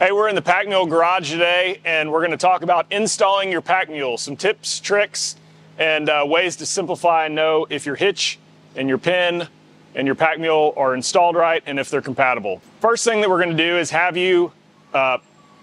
Hey, we're in the Pakmule garage today, and we're going to talk about installing your Pakmule. Some tips, tricks, and uh, ways to simplify and know if your hitch and your pin and your Pakmule are installed right and if they're compatible. First thing that we're going to do is have you uh,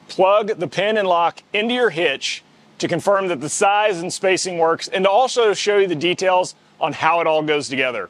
plug the pin and lock into your hitch to confirm that the size and spacing works, and to also show you the details on how it all goes together.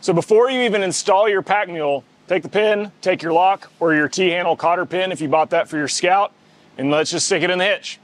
So before you even install your Pakmule, Take the pin, take your lock or your T-handle cotter pin if you bought that for your Scout, and let's just stick it in the hitch.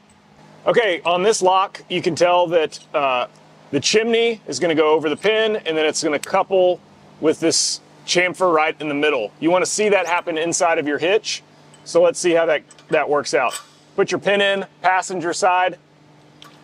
Okay, on this lock, you can tell that uh, the chimney is gonna go over the pin and then it's gonna couple with this chamfer right in the middle. You wanna see that happen inside of your hitch. So let's see how that, that works out. Put your pin in, passenger side,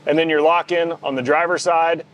and then your lock in on the driver side,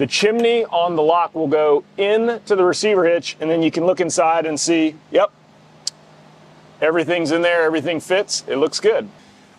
the chimney on the lock will go into the receiver hitch, and then you can look inside and see, yep, everything's in there, everything fits, it looks good.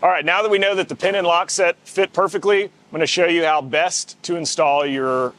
All right, now that we know that the pin and lock set fit perfectly, I'm gonna show you how best to install your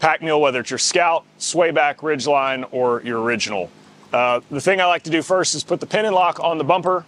Pakmule, whether it's your Scout, Swayback, Ridgeline, or your original. Uh, the thing I like to do first is put the pin and lock on the bumper,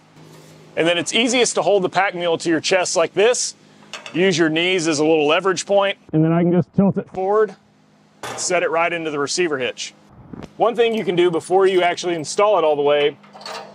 and then it's easiest to hold the Pakmule to your chest like this, Use your knees as a little leverage point, and then I can just tilt it forward, set it right into the receiver hitch. One thing you can do before you actually install it all the way,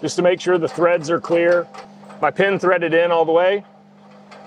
just to make sure the threads are clear. My pin threaded in all the way.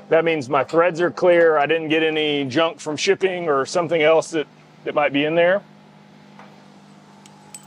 That means my threads are clear. I didn't get any junk from shipping or something else that, that might be in there.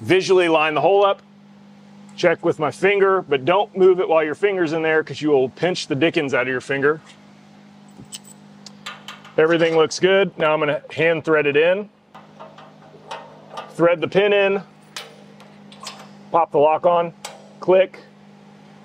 Visually line the hole up, check with my finger, but don't move it while your finger's in there because you will pinch the dickens out of your finger. Everything looks good. Now I'm gonna hand thread it in. Thread the pin in, pop the lock on, click,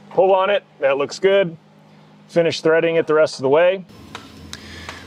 pull on it, that looks good. Finish threading it the rest of the way.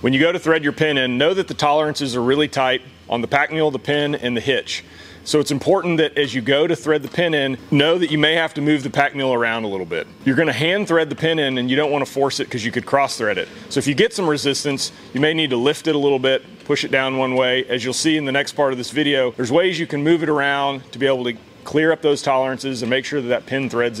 When you go to thread your pin in, know that the tolerances are really tight on the Pakmule, the pin, and the hitch. So it's important that as you go to thread the pin in, know that you may have to move the Pakmule around a little bit. You're gonna hand thread the pin in and you don't wanna force it because you could cross thread it. So if you get some resistance, you may need to lift it a little bit, push it down one way. As you'll see in the next part of this video, there's ways you can move it around to be able to clear up those tolerances and make sure that that pin threads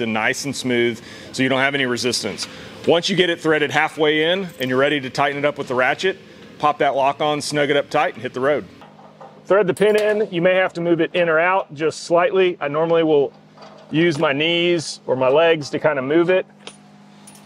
in nice and smooth so you don't have any resistance. Once you get it threaded halfway in and you're ready to tighten it up with the ratchet, pop that lock on, snug it up tight, and hit the road. Thread the pin in. You may have to move it in or out just slightly. I normally will use my knees or my legs to kind of move it.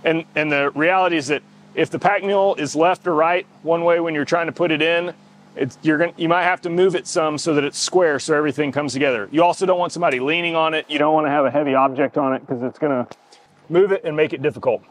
And, and the reality is that if the Pakmule is left or right one way when you're trying to put it in, it's, you're gonna, you might have to move it some so that it's square so everything comes together. You also don't want somebody leaning on it. You don't want to have a heavy object on it because it's going to move it and make it difficult.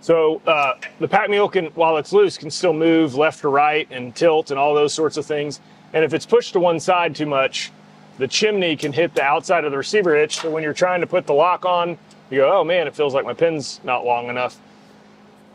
So uh, the Pakmule can, while it's loose, can still move left or right and tilt and all those sorts of things. And if it's pushed to one side too much, the chimney can hit the outside of the receiver hitch. So when you're trying to put the lock on, you go, oh man, it feels like my pin's not long enough.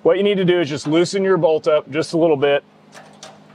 What you need to do is just loosen your bolt up just a little bit,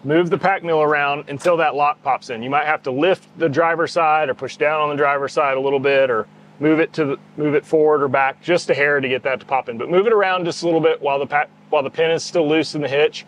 move the Pakmule around until that lock pops in. You might have to lift the driver side or push down on the driver side a little bit or move it to the, move it forward or back just a hair to get that to pop in. But move it around just a little bit while the pack, while the pin is still loose in the hitch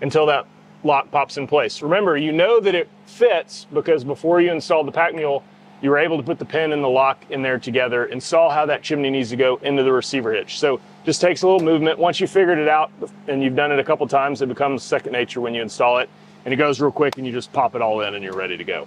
until that lock pops in place. Remember, you know that it fits because before you installed the Pakmule, you were able to put the pin and the lock in there together and saw how that chimney needs to go into the receiver hitch. So just takes a little movement. Once you figured it out and you've done it a couple times, it becomes second nature when you install it. And it goes real quick and you just pop it all in and you're ready to go.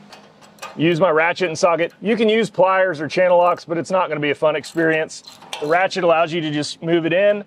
Use my ratchet and socket. You can use pliers or channel locks, but it's not gonna be a fun experience. The ratchet allows you to just move it in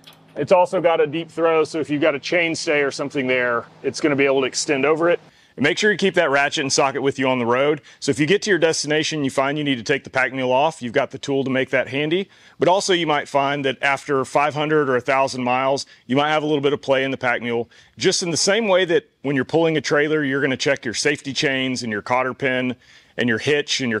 it's also got a deep throw, so if you've got a chainstay or something there, it's going to be able to extend over it. Make sure you keep that ratchet and socket with you on the road. So if you get to your destination, you find you need to take the Pakmule off, you've got the tool to make that handy. But also you might find that after 500 or 1,000 miles, you might have a little bit of play in the Pakmule. Just in the same way that when you're pulling a trailer, you're going to check your safety chains and your cotter pin and your hitch and your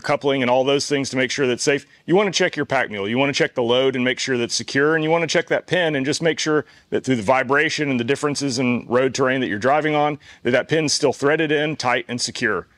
coupling and all those things to make sure that's safe. You want to check your Pakmule. You want to check the load and make sure that's secure. And you want to check that pin and just make sure that through the vibration and the differences in road terrain that you're driving on, that that pin's still threaded in, tight, and secure.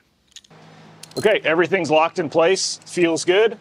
Okay, everything's locked in place. Feels good.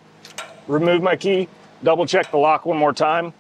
Remove my key. Double check the lock one more time.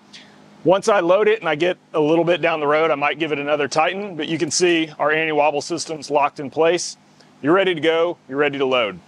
Once I load it and I get a little bit down the road, I might give it another tighten, but you can see our anti-wobble system's locked in place. You're ready to go, you're ready to load.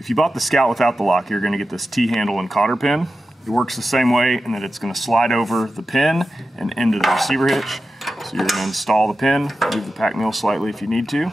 If you bought the Scout without the lock, you're going to get this T-handle and cotter pin. It works the same way in that it's going to slide over the pin and into the receiver hitch. So you're going to install the pin, move the Pakmule slightly if you need to,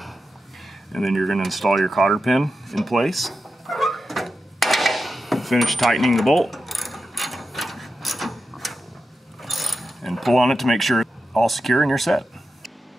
and then you're going to install your cotter pin in place. Finish tightening the bolt and pull on it to make sure it's all secure and you're set.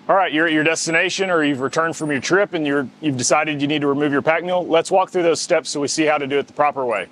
All right, you're at your destination or you've returned from your trip and you're, you've decided you need to remove your Pakmule. Let's walk through those steps so we see how to do it the proper way.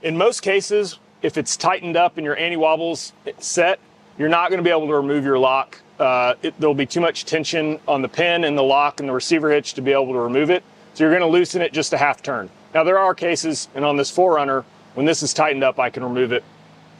In most cases, if it's tightened up and your anti-wobbles set, you're not going to be able to remove your lock. Uh, it, there'll be too much tension on the pin and the lock and the receiver hitch to be able to remove it. So you're going to loosen it just a half turn. Now there are cases, and on this 4Runner, when this is tightened up, I can remove it,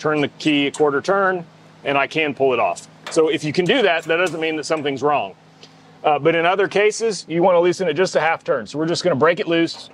turn the key a quarter turn, and I can pull it off. So if you can do that, that doesn't mean that something's wrong. Uh, but in other cases, you want to loosen it just a half turn. So we're just going to break it loose.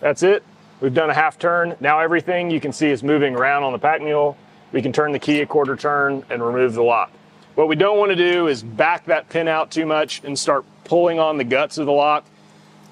That's it. We've done a half turn. Now everything you can see is moving around on the Pakmule. We can turn the key a quarter turn and remove the lock. What we don't want to do is back that pin out too much and start pulling on the guts of the lock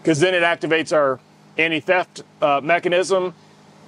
because then it activates our anti-theft uh, mechanism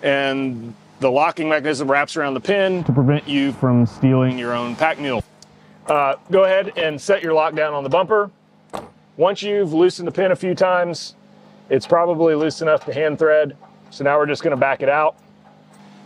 and the locking mechanism wraps around the pin to prevent you from stealing your own Pakmule. Uh, go ahead and set your lock down on the bumper. Once you've loosened the pin a few times, it's probably loose enough to hand thread. So now we're just gonna back it out.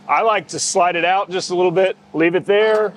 I like to slide it out just a little bit, leave it there,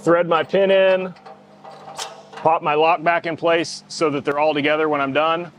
thread my pin in, pop my lock back in place so that they're all together when I'm done.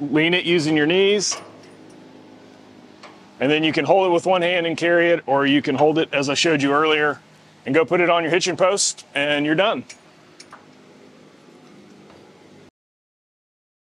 Lean it using your knees, and then you can hold it with one hand and carry it, or you can hold it as I showed you earlier and go put it on your hitching post and you're done.